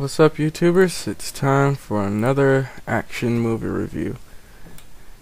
What's up, YouTubers? It's time for another action movie review.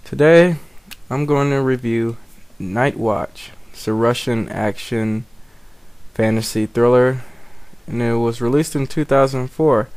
Today, I'm going to review Night Watch. It's a Russian action fantasy thriller, and it was released in 2004.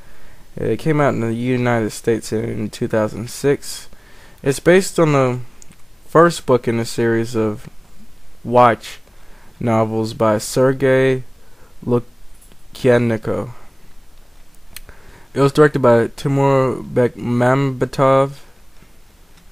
It came out in the United States in 2006. It's based on the first book in a series of Watch novels by Sergei Lukyanenko. It was directed by Timur Bekmambetov.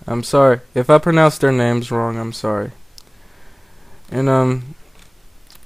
I'm sorry if I pronounced their names wrong. I'm sorry. And um,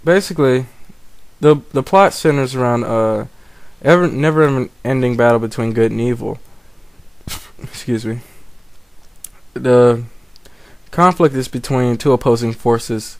basically, the the plot centers around a ever never ending battle between good and evil. Excuse me. The conflict is between two opposing forces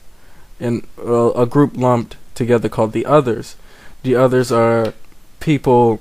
uh, a group lumped together called the Others. The Others are people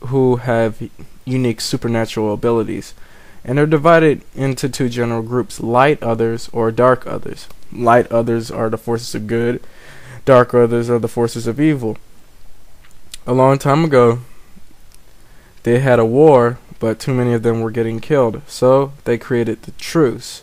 who have unique supernatural abilities. And they're divided into two general groups light others or dark others. Light others are the forces of good, dark others are the forces of evil. A long time ago, they had a war, but too many of them were getting killed. So they created the truce.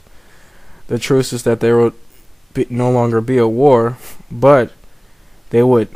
The truce is that there would be, no longer be a war, but they would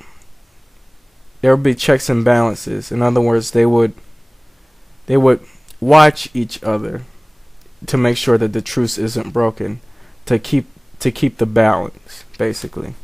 there would be checks and balances. In other words, they would they would watch each other to make sure that the truce isn't broken, to keep to keep the balance, basically.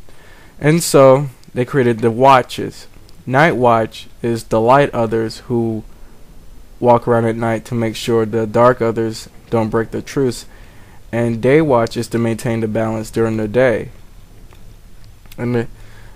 And so they created the watches. Night watch is the light others who walk around at night to make sure the dark others don't break the truce. And day watch is to maintain the balance during the day. And the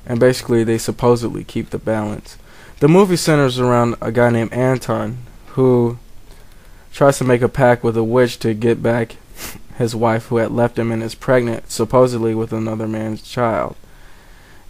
and basically they supposedly keep the balance. The movie centers around a guy named Anton who tries to make a pact with a witch to get back his wife who had left him and is pregnant, supposedly with another man's child.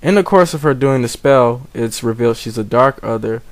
In the course of her doing the spell, it's revealed she's a dark other.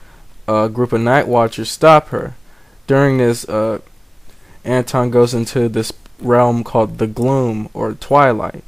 A group of night watchers stop her. During this, uh, Anton goes into this realm called the gloom or twilight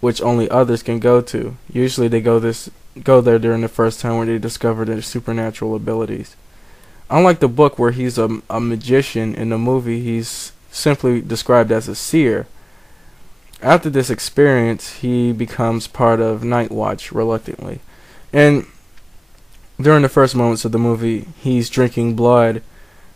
which only others can go to. Usually they go this go there during the first time where they discover their supernatural abilities. Unlike the book where he's a, a magician, in the movie he's simply described as a seer. After this experience, he becomes part of Night Watch reluctantly. And during the first moments of the movie, he's drinking blood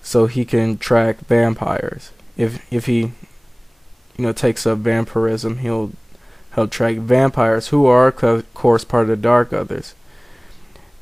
so he can track vampires. If if he you know takes up vampirism, he'll help track vampires, who are, of course, part of the Dark Others.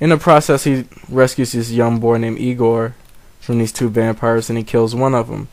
In the process, he rescues this young boy named Igor from these two vampires and he kills one of them.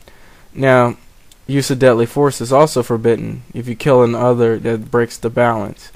Now, use of deadly force is also forbidden if you kill an other that breaks the balance.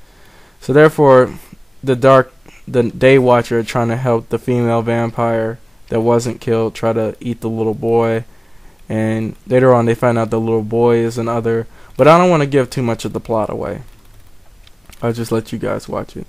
So therefore, the dark, the Day Watcher trying to help the female vampire that wasn't killed try to eat the little boy. And later on, they find out the little boy is an other. But I don't want to give too much of the plot away. I'll just let you guys watch it.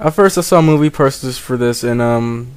At first, I saw movie posters for this, and um,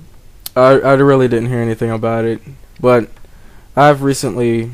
I I really didn't hear anything about it. But I've recently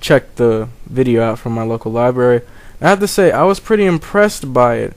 checked the video out from my local library. I have to say, I was pretty impressed by it.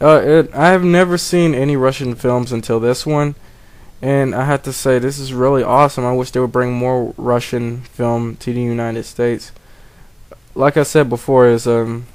Uh, it I have never seen any Russian films until this one, and I have to say, this is really awesome. I wish they would bring more Russian film to the United States. Like I said before, is um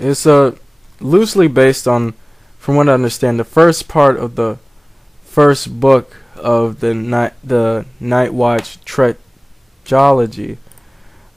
it's uh, loosely based on, from what I understand, the first part of the first book of the night the Night Watch trilogy,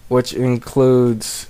which includes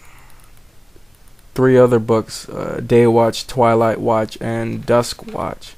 three other books: uh, Day Watch, Twilight Watch, and Dusk Watch.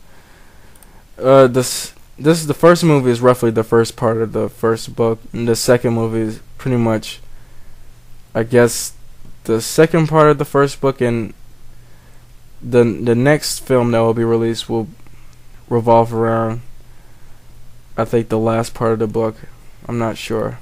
Uh, this this is the first movie is roughly the first part of the first book, and the second movie is pretty much, I guess, the second part of the first book and the the next film that will be released will revolve around I think the last part of the book. I'm not sure.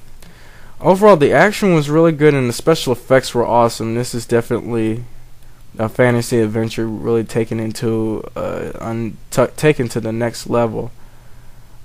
Overall, the action was really good and the special effects were awesome. This is definitely a fantasy adventure really taken into uh, un- t- taken to the next level.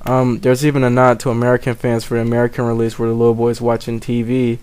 Um, there's even a nod to American fans for the American release where the little boy's watching TV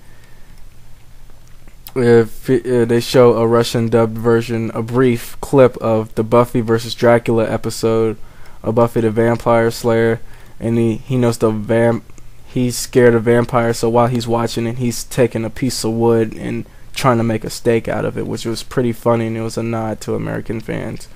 if uh, they show a Russian dubbed version, a brief clip of the Buffy versus Dracula episode of Buffy the Vampire Slayer, and he he knows the vamp. He's scared of vampires, so while he's watching it, he's taking a piece of wood and trying to make a stake out of it, which was pretty funny, and it was a nod to American fans.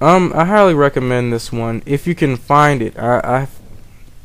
Um, I highly recommend this one if you can find it. I, I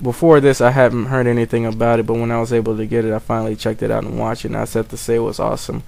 before this I hadn't heard anything about it, but when I was able to get it, I finally checked it out and watched it. And I said to say it was awesome.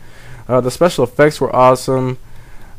Uh, the special effects were awesome.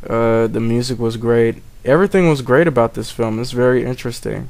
Uh, the music was great. Everything was great about this film. It's very interesting.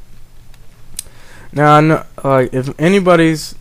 Now, know, like, if anybody's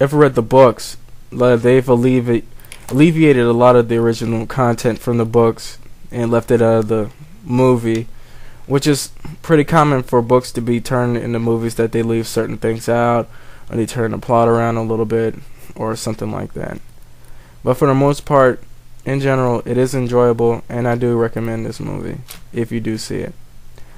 ever read the books, they've allevi- alleviated a lot of the original content from the books and left it out of the movie, which is pretty common for books to be turned into movies that they leave certain things out, or they turn the plot around a little bit, or something like that. But for the most part, in general, it is enjoyable, and I do recommend this movie if you do see it.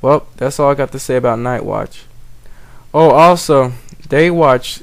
Well, that's all I got to say about Night Watch. Oh, also, Day Watch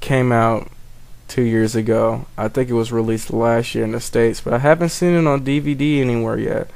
came out two years ago. I think it was released last year in the states, but I haven't seen it on DVD anywhere yet.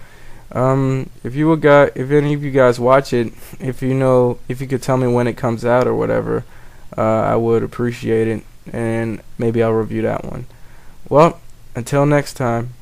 Um, if you would if any of you guys watch it, if you know, if you could tell me when it comes out or whatever, uh, I would appreciate it, and maybe I'll review that one. Well, until next time.